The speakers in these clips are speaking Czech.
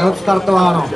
Neodstartováno.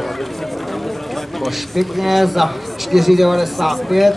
Koš pěkně za 4,95.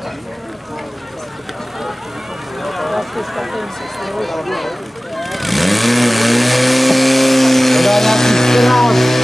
Dodá nějaký 14.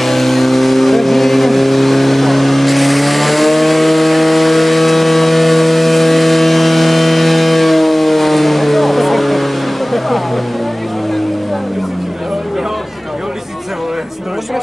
güey.